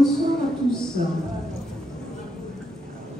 Bonsoir à tous.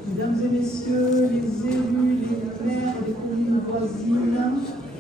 Mesdames et messieurs, les élus, les maires des communes voisines,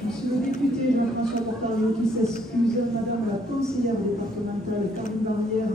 Monsieur le député Jean-François Portario qui s'excuse, Madame la conseillère départementale Caroline Barrière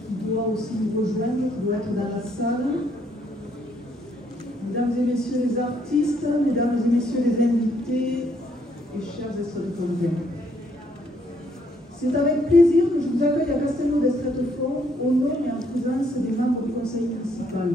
qui doit aussi nous rejoindre, qui doit être dans la salle. Mesdames et messieurs les artistes, mesdames et messieurs les invités et chers de C'est avec plaisir que je vous accueille à Castelnau d'Estretefort au nom et en présence des membres du conseil municipal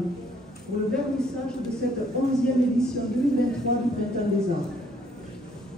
pour le vernissage de cette 11e édition 2023 du Printemps des Arts.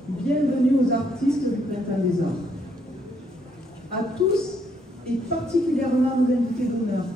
Bienvenue aux artistes du Printemps des Arts. À tous et particulièrement aux invités d'honneur,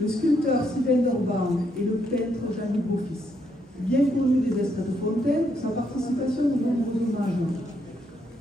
le sculpteur Sylvain Dorban et le peintre Jean-Luc Beaufils, bien connu des Estrades de Fontaine sa participation aux nombreux hommages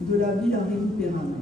de la ville à Rémy-Perrin.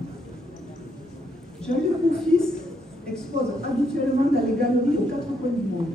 Jean-Luc Beaufils expose habituellement dans les galeries aux quatre coins du monde.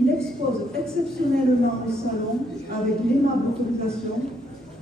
Il expose exceptionnellement au salon avec l'aimable autorisation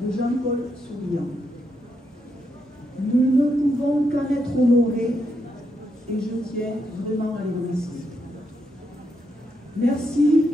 de Jean-Paul Souriant. Nous ne pouvons qu'en être honorés et je tiens vraiment à les remercier. Merci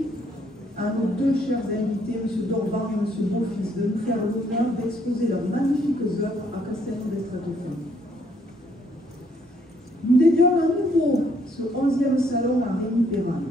à nos deux chers invités, M. Dorban et M. Beaufils, de nous faire l'honneur d'exposer leurs magnifiques œuvres à Castelnau d'Estratophen. À nouveau ce 11e salon à Rémi Perrin,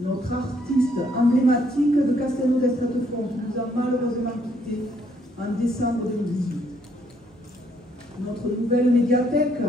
notre artiste emblématique de Castelnau d'Estratophen, qui nous a malheureusement quittés en décembre 2018. Notre nouvelle médiathèque,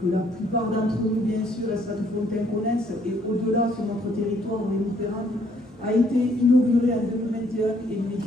que la plupart d'entre nous, bien sûr, la Fontaine connaissent, et au-delà sur notre territoire, Méditerranée, a été inaugurée en 2021 et 2018.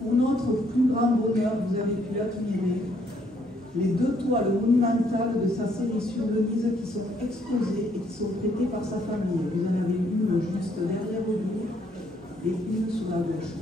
Pour notre plus grand bonheur, vous avez pu admirer les deux toiles monumentales de sa série sur Venise qui sont exposées et qui sont prêtées par sa famille. Vous en avez une juste derrière vous et une sur la gauche.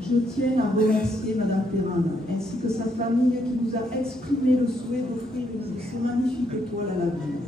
Je tiens à remercier Madame Perrin ainsi que sa famille qui nous a exprimé le souhait d'offrir une de ces magnifiques toiles à la ville,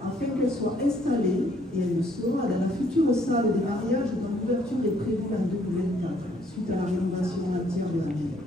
afin qu'elle soit installée, et elle le sera, dans la future salle des mariages dont l'ouverture est prévue en 2024, suite à la rénovation entière de la ville.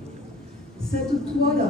Cette toile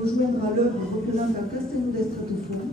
rejoindra l'œuvre représente à Castelnau d'Estratefond,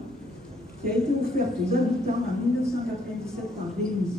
qui a été offerte aux habitants en 1997 par Rémi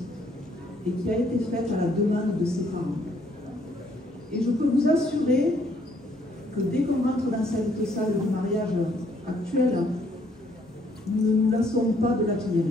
et qui a été faite à la demande de ses parents. Et je peux vous assurer que dès qu'on rentre dans cette salle du mariage actuelle, nous ne nous lassons pas de l'atelier.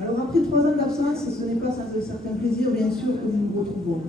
Alors après trois ans d'absence, ce n'est pas sans un certain plaisir, bien sûr, que nous nous retrouvons.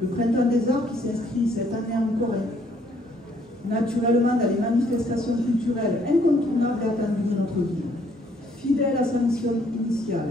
Le printemps des arts qui s'inscrit cette année encore naturellement dans les manifestations culturelles incontournables et attendues de notre ville. Fidèle à sa mission initiale,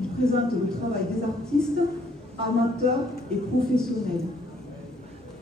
il présente le travail des artistes amateurs et professionnels,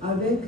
avec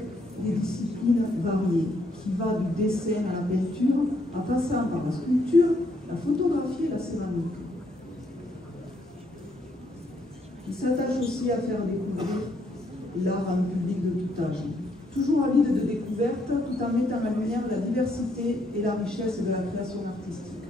des disciplines variées, qui va du dessin à la peinture, en passant par la sculpture, la photographie et la céramique. Il s'attache aussi à faire découvrir l'art en public de tout âge, toujours avide de découverte, tout en mettant en lumière la diversité et la richesse de la création artistique.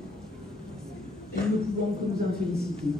Et nous ne pouvons que nous en féliciter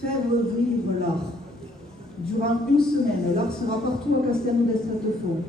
faire vivre l'art. Durant une semaine, l'art sera partout à Castelnau d'Estratefort.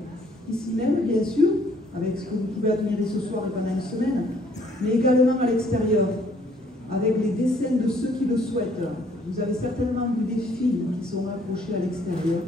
Ici même, bien sûr, avec ce que vous pouvez admirer ce soir et pendant une semaine, mais également à l'extérieur, avec les dessins de ceux qui le souhaitent. Vous avez certainement vu des films qui sont accrochés à l'extérieur,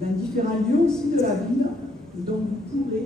dans différents lieux aussi de la ville, dont vous pourrez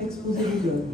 exposer les œuvres.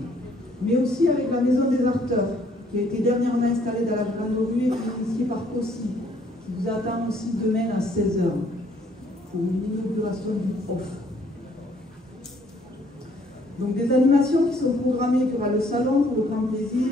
Mais aussi avec la Maison des Arteurs, qui a été dernièrement installé dans la Grande Rue et initié par Cossi, qui vous attend aussi demain à 16h pour une inauguration du OFF. Donc des animations qui sont programmées pour le salon pour le grand plaisir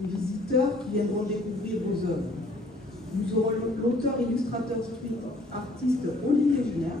des visiteurs qui viendront découvrir vos œuvres. Nous aurons l'auteur illustrateur street artiste Olivier Junert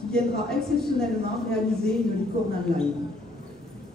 qui viendra exceptionnellement réaliser une licorne en live.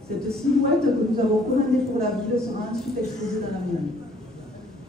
Cette silhouette que nous avons commandée pour la ville sera ensuite exposée dans la ville.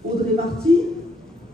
Audrey Marty,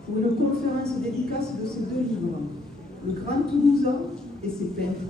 pour une conférence dédicace de ses deux livres, Le Grand Toulousain et ses peintres,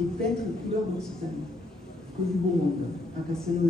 et peintres couleurs d'Occitanie, que du beau monde, à Castelnau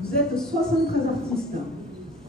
Vous êtes 73 artistes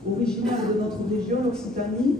originaires de notre région, l'Occitanie,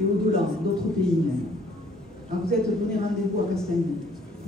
et au-delà, d'autres pays même. Ah, vous êtes donné rendez-vous à Castelnau.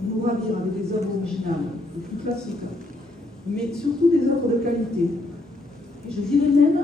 nous ravir avec des œuvres originales, les plus classiques, mais surtout des œuvres de qualité. Et je dirais même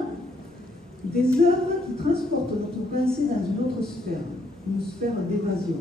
des œuvres qui transportent notre pensée dans une autre sphère, une sphère d'évasion,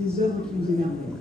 des œuvres qui nous émerveillent.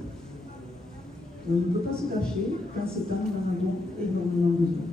On ne peut pas se cacher qu'en ce temps, nous en avons énormément besoin.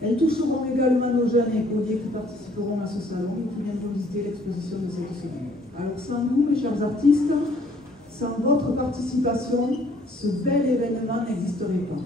Elles toucheront également nos jeunes écoliers qui participeront à ce salon et qui viendront visiter l'exposition de cette semaine. Alors sans vous, mes chers artistes, sans votre participation, ce bel événement n'existerait pas.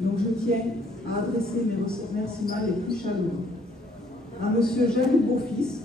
Donc je tiens à adresser mes remerciements les plus chaleureux à M. Jean Beaufils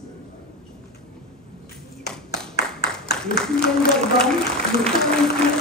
et Sylvain le talentueux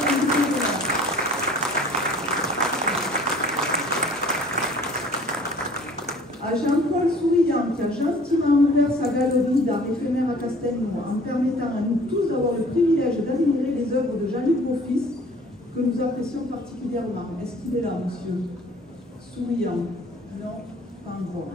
À Jean-Paul Souriant, qui a gentiment ouvert sa galerie d'art éphémère à Castelnau, en permettant à nous tous d'avoir le privilège d'admirer les œuvres de Jean-Luc Beaufils, que nous apprécions particulièrement. Est-ce qu'il est là, monsieur? Souriant Non, pas encore.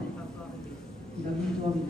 Il a bientôt arrivé.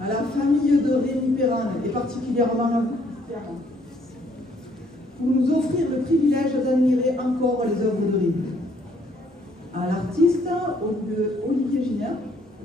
À la famille de Rémi Perrin, et particulièrement à vous, pour nous offrir le privilège d'admirer encore les œuvres de Rémi à l'artiste Olivier Giner,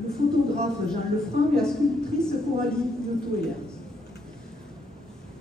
le photographe Jean Lefranc et la sculptrice Coralie Toyer.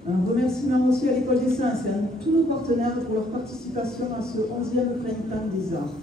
Un remerciement aussi à l'École des Sciences et à tous nos partenaires pour leur participation à ce 11e printemps des arts.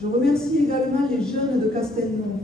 Je remercie également les jeunes de Castelnau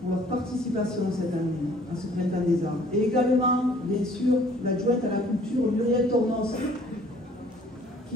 pour leur participation cette année à ce printemps des arts. Et également, bien sûr, l'adjointe à la culture Muriel Tornos,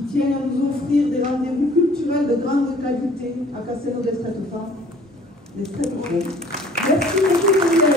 qui tient à nous offrir des rendez-vous culturels de grande qualité à Castelnau d'Estretefan. Merci beaucoup, Muriel.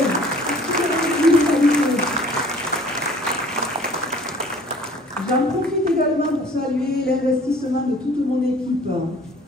J'en profite également pour saluer l'investissement de toute mon équipe,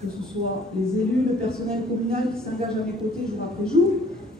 que ce soit les élus, le personnel communal qui s'engage à mes côtés jour après jour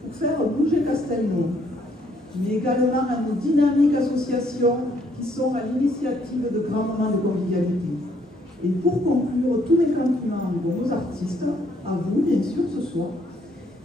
pour faire bouger Castelnau, mais également à nos dynamiques associations qui sont à l'initiative de grands moments de convivialité. Et pour conclure, tous mes compliments aux artistes, à vous bien sûr ce soir,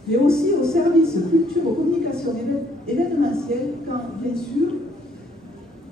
mais aussi aux services culture, communication événementielle, quand bien sûr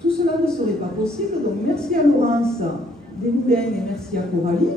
tout cela ne serait pas possible. Donc merci à Laurence Desmoulins et merci à Coralie.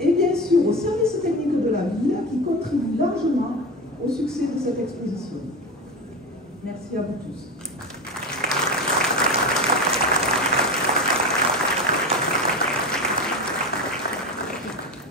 Et bien sûr aux services techniques de la ville qui contribuent largement au succès de cette exposition. Merci à vous tous.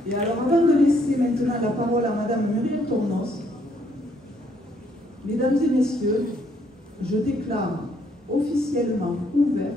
Et alors, avant de laisser maintenant la parole à Madame Muriel Tournos, Mesdames et Messieurs, je déclare officiellement ouvert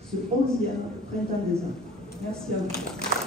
ce 11e printemps des arts. Merci à vous.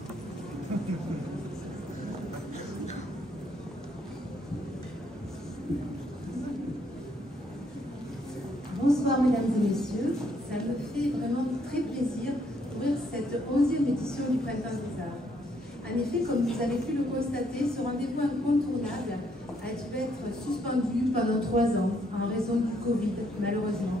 ce rendez-vous incontournable a dû être suspendu pendant trois ans en raison du Covid, malheureusement.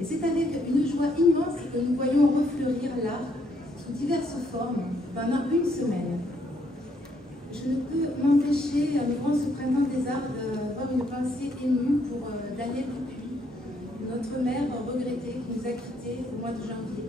Et c'est avec une joie immense que nous voyons refleurir l'art sous diverses formes pendant une semaine. Je ne peux m'empêcher, en ouvrant ce printemps des arts, d'avoir une pensée émue pour euh, Daniel Dupuis, notre mère regrettée qui nous a quittés au mois de janvier.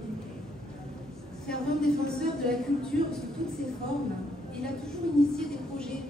Fervent défenseur de la culture sous toutes ses formes, il a toujours initié des projets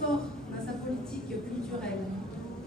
forts dans sa politique culturelle.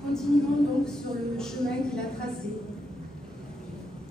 Continuons donc sur le chemin qu'il a tracé.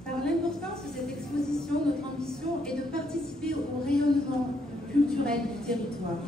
Par l'importance de cette exposition, notre ambition est de participer au rayonnement culturel du territoire.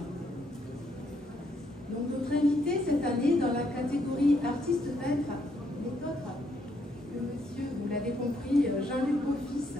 Donc notre invité cette année dans la catégorie artiste peintre n'est autre que monsieur, vous l'avez compris, Jean-Luc Beaufils,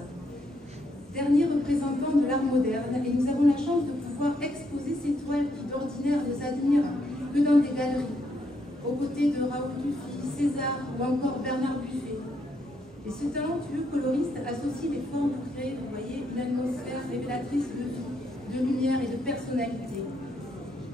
dernier représentant de l'art moderne, et nous avons la chance de pouvoir exposer ces toiles qui d'ordinaire ne s'admirent que dans des galeries, aux côtés de Raoul Dufy, César ou encore Bernard Buffet. Et ce talentueux coloriste associe les formes pour créer, vous voyez, une atmosphère révélatrice de vie, de lumière et de personnalité.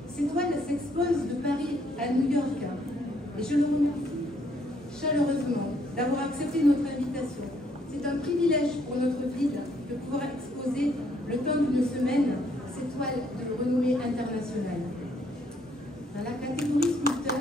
Ces toiles s'exposent de Paris à New York, et je le remercie chaleureusement d'avoir accepté notre invitation. C'est un privilège pour notre ville de pouvoir exposer le temps d'une semaine ces toiles de renommée internationale. Dans la catégorie sculpteur,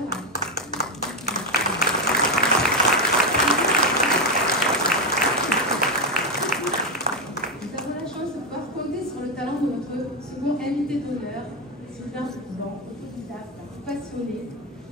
nous avons la chance de pouvoir compter sur le talent de notre second invité d'honneur, Sylvain Blanc, autodidacte,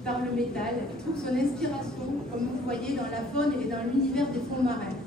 par le métal, trouve son inspiration, comme vous voyez, dans la faune et dans l'univers des fonds marins.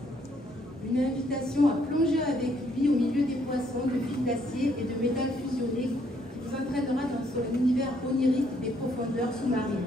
Une invitation à plonger avec lui au milieu des poissons, de fils d'acier et de métal fusionné qui vous entraînera dans son univers onirique des profondeurs sous-marines.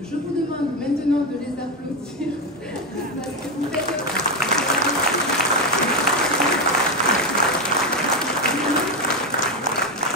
Je vous demande maintenant de les applaudir parce que vous faites...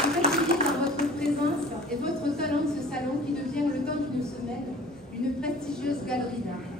Vous faites briller par votre présence et votre talent ce salon qui devient le temps d'une semaine une prestigieuse galerie d'art.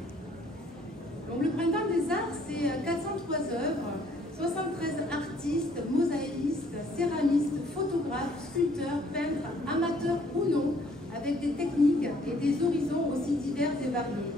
Donc, le Printemps des Arts, c'est 403 œuvres, 73 artistes, mosaïstes, céramistes, photographes, sculpteurs, peintres, amateurs ou non, avec des techniques et des horizons aussi divers et variés.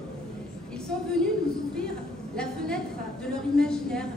Ils sont venus nous ouvrir la fenêtre de leur imaginaire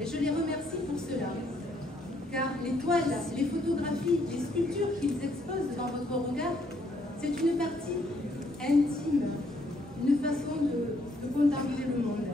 et je les remercie pour cela. Car les toiles, les photographies, les sculptures qu'ils exposent dans votre regard, c'est une partie intime, une façon de, contempler le monde.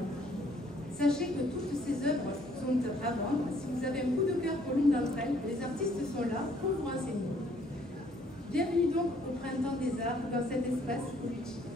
Sachez que toutes ces œuvres sont à vendre. Si vous avez un coup de cœur pour l'une d'entre elles, les artistes sont là pour vous renseigner. Bienvenue donc au Printemps des Arts dans cet espace politique,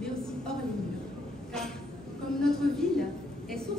mais aussi hors les. Car comme notre ville est source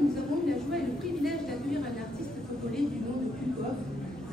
nous avons eu la joie et le privilège d'accueillir un artiste congolais du nom de Kulkov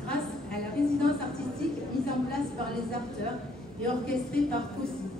grâce à la résidence artistique mise en place par les arteurs et orchestrée par Kossi.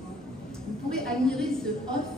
Vous pourrez admirer ce off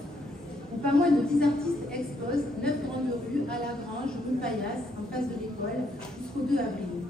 où pas moins de 10 artistes exposent 9 grandes rues à la Grange, rue Paillasse, en face de l'école, jusqu'au 2 avril.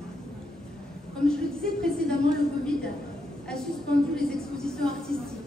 Comme je le disais précédemment, le Covid a suspendu les expositions artistiques.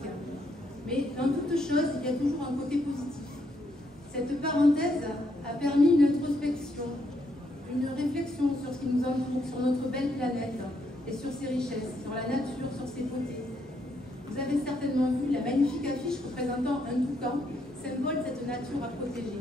Mais dans toute chose, il y a toujours un côté positif. Cette parenthèse a permis une introspection, une réflexion sur ce qui nous entoure, sur notre belle planète et sur ses richesses, sur la nature, sur ses beautés. Vous avez certainement vu la magnifique affiche représentant un toucan, symbole de cette nature à protéger.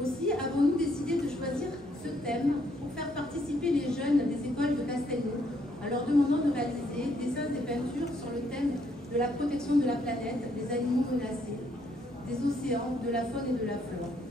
Aussi avons-nous décidé de choisir ce thème pour faire participer les jeunes des écoles de Castelnau en leur demandant de réaliser dessins et peintures sur le thème de la protection de la planète, des animaux menacés, des océans, de la faune et de la flore.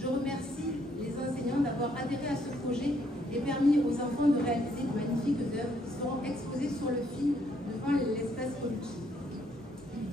Je remercie les enseignants d'avoir adhéré à ce projet et permis aux enfants de réaliser de magnifiques œuvres qui seront exposées sur le fil devant l'espace Colucci.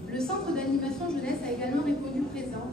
Le centre d'animation jeunesse a également répondu présent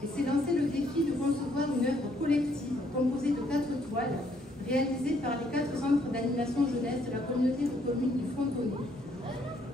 et s'est lancé le défi de concevoir une œuvre collective composée de quatre toiles réalisées par les quatre centres d'animation jeunesse de la communauté de communes du Frontonnet,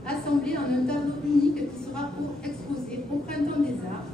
assemblées en un tableau unique qui sera exposer au Printemps des Arts.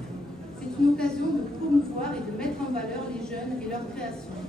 C'est une occasion de promouvoir et de mettre en valeur les jeunes et leurs créations.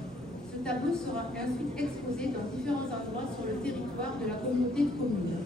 Ce tableau sera ensuite exposé dans différents endroits sur le territoire de la communauté de communes.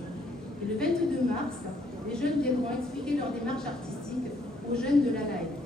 Et le 22 mars, les jeunes viendront expliquer leur démarche artistique aux jeunes de la LAE.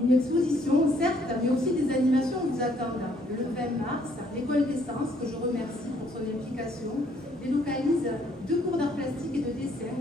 Une exposition, certes, mais aussi des animations vous attendent. Le 20 mars, l'école d'essence, que je remercie pour son implication, délocalise deux cours d'art plastique et de dessin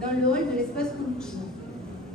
dans le hall de l'espace Colucci.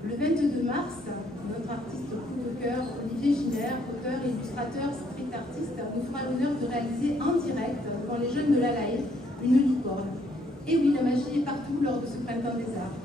Le 22 mars, notre artiste coup de cœur, Olivier Giner, auteur illustrateur street artiste, nous fera l'honneur de réaliser en direct, devant les jeunes de la LAE, une licorne. Et oui, la magie est partout lors de ce printemps des arts.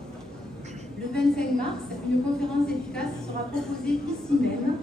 Le 25 mars, une conférence efficace sera proposée ici même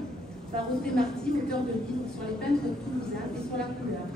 par Audrey Marty, auteur de livres sur les peintres toulousains et sur la couleur.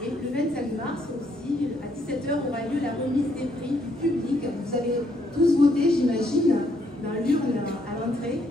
Et le 25 mars aussi, 17h, aura lieu la remise des prix du public. Vous avez tous voté, j'imagine, dans l'urne à l'entrée,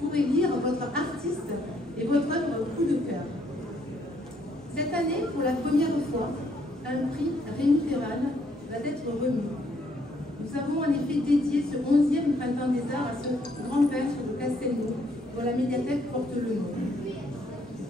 pour élire votre artiste et votre œuvre coup de cœur. Cette année, pour la première fois, un prix Rémi Ferran va être remis. Nous avons en effet dédié ce 11e printemps des arts à ce grand peintre de Castelnau, dont la médiathèque porte le nom.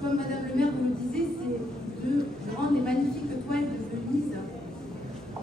Comme Madame le maire vous le disait, c'est deux grandes et magnifiques toiles de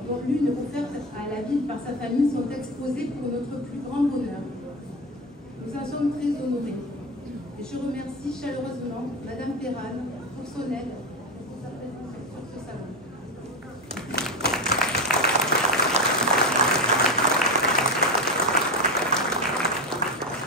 dont l'une offerte à la ville par sa famille, sont exposées pour notre plus grand bonheur. Nous en sommes très honorés. Et je remercie chaleureusement Madame Perran pour son aide et pour sa présence sur ce salon.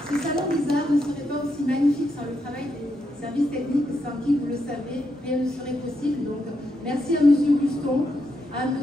Ce salon des arts ne serait pas aussi magnifique sans le travail des service technique sans qui, vous le savez, rien ne serait possible. Donc, merci à M. Guston, à M.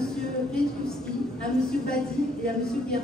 Petruski, à M. Badi et à M. Pierre.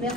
Merci.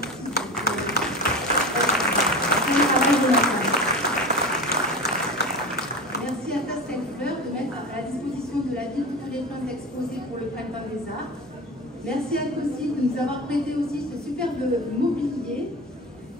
Merci à Castelfleur de mettre à la disposition de la ville toutes les plantes exposées pour le printemps des arts. Merci à Cossi de nous avoir prêté aussi ce superbe mobilier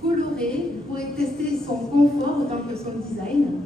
coloré pour tester son confort autant que son design.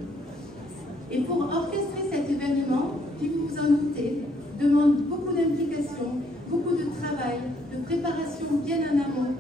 Et pour orchestrer cet événement, qui vous vous en doutez, demande beaucoup d'implication, beaucoup de travail, de préparation bien en amont.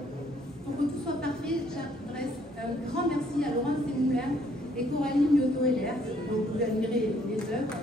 Pour que tout soit parfait, j'adresse un grand merci à Laurence Desmoulins et Coralie Mioto-Heller, dont vous admirez les œuvres.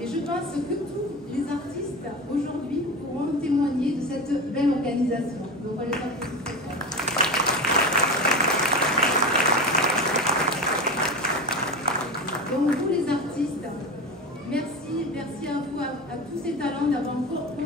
Et je pense que tous les artistes aujourd'hui pourront témoigner de cette belle organisation Donc vous les artistes, merci, merci à vous, à, tous ces talents d'avoir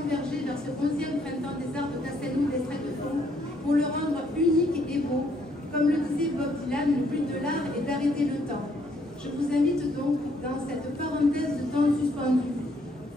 convergé vers ce 11e printemps des arts de Castelnau des Traits de Fond pour le rendre unique et beau. Comme le disait Bob Dylan, le but de l'art est d'arrêter le temps. Je vous invite donc dans cette parenthèse de temps suspendu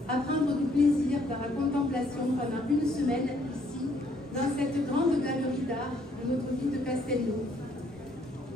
à prendre du plaisir par la contemplation pendant une semaine ici, dans cette grande galerie d'art de notre ville de Castelnau.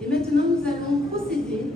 Et maintenant, nous allons procéder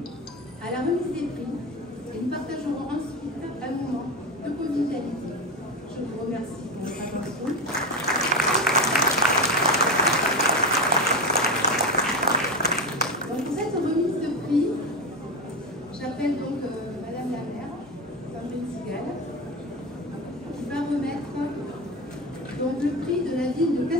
à la remise des prix et nous partagerons ensuite un moment de convivialité. Je vous remercie pour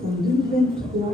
Fond 2023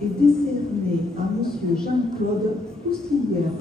est décerné à M. Jean-Claude Poustilière.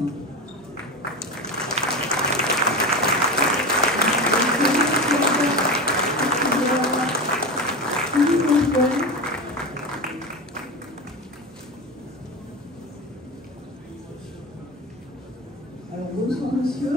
Alors bonsoir monsieur.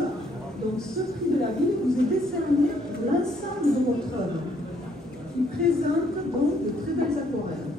Donc ce prix de la ville vous est décerné pour l'ensemble de votre œuvre qui présente donc de très belles aquarelles.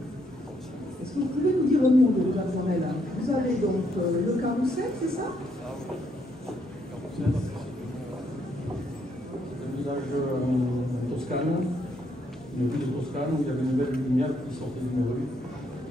Est-ce que vous pouvez nous dire le nom de vos aquarelles Vous avez donc euh, le carrousel, c'est ça Un village euh, toscane, une ville de Toscane où il y avait une belle lumière qui sortait d'une rue.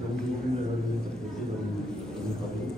Donc j'ai dans, tableaux.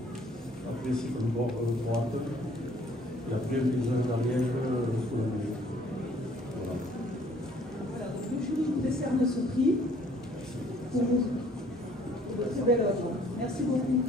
Après c'est comme bord droite. Et après un paysage d'Ariège euh, sous la. Voilà. Donc le jury vous décerne ce prix pour, vos, pour votre belle œuvre. Merci beaucoup.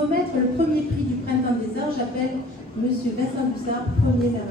Remettre le premier prix du Printemps des Arts, j'appelle M. Vincent Doussard, premier maire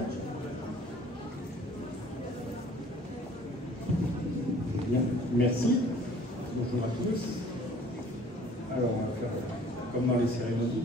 merci. Bonjour à tous. Alors, on va faire comme dans les cérémonies,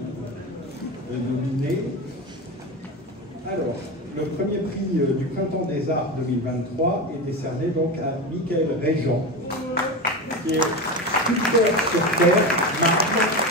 le nominé. Alors, le premier prix euh, du Printemps des Arts 2023 est décerné donc à Michael Régent, qui est sculpteur sur terre.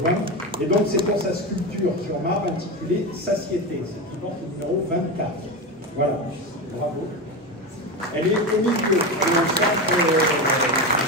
Voilà. Et donc, c'est pour sa sculpture sur marbre intitulée Satiété. C'est qui porte numéro 24. Voilà. Bravo. Elle est dans le centre euh,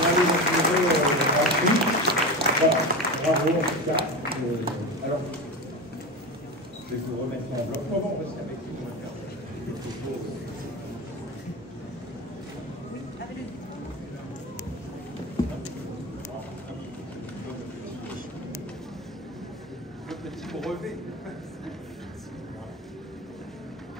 dans les assurés, euh, gratuits. Voilà. cas, euh, alors, je vais vous remettre en bloc. Comment on reste avec vous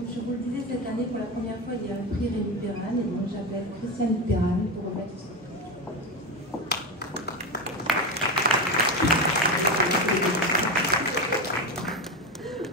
Comme je vous le disais, cette année, pour la première fois, il y a un prix Rémi Perran, et donc j'appelle Christiane Perran pour remettre ce prix.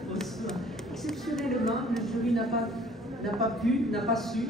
Bonsoir. Exceptionnellement, le jury n'a pas, pas pu, n'a pas su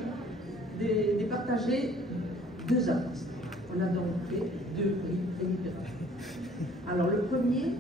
dé- départager deux artistes. On a donc fait deux prix Rémi Perrin. Alors le premier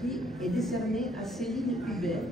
prix est décerné à Céline Hubert,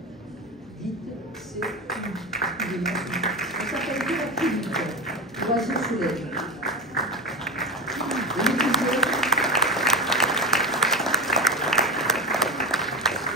dite c'est excusez-moi, on s'appelle bien la prix du cœur, l'oiseau soleil. Le deuxième,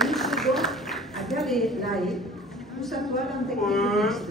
une seconde à Galé Lae pour sa toile en technique de texte.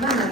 Mana.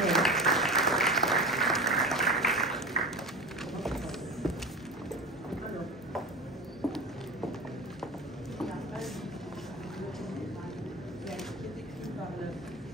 Voilà. Alors. qui est écrit par, le,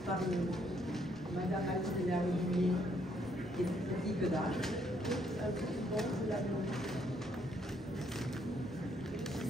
par le, Madame Aline Larigny, qui est petite que d'âge. Un petit bon, vous l'avez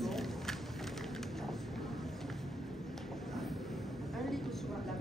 Bon. Un livre sur la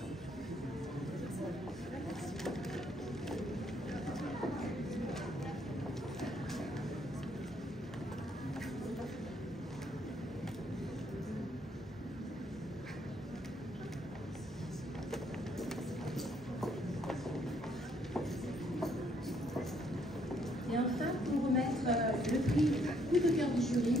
Et enfin, pour remettre euh, le prix coup de cœur du jury,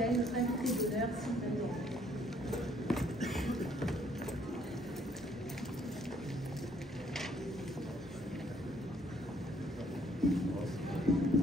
notre invité d'honneur, Sylvain.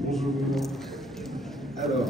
Bonjour. Alors,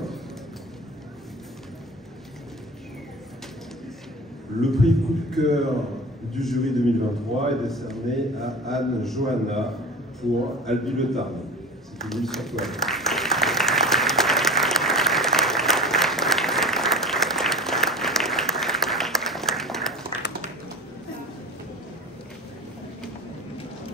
le prix coup de cœur du jury 2023 est décerné à Anne Johanna pour Albi Le Tarn. C'est une mise sur toile.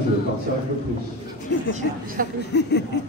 Je vais partir avec le prix.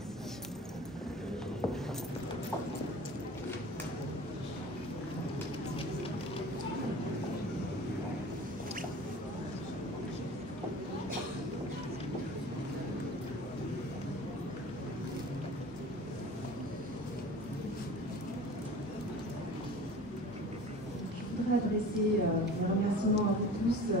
Je voudrais adresser euh, un remerciement à vous tous. Euh,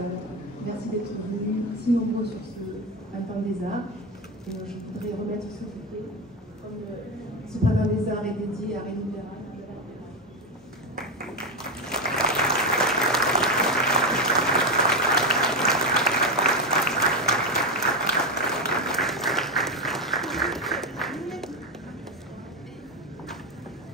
merci d'être venus si nombreux sur ce Printemps des Arts. Et, euh, je voudrais remettre ce prix. Comme euh, ce Printemps des Arts est dédié à Rémi Béral.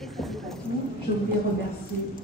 Et ça sera tout. Je voulais remercier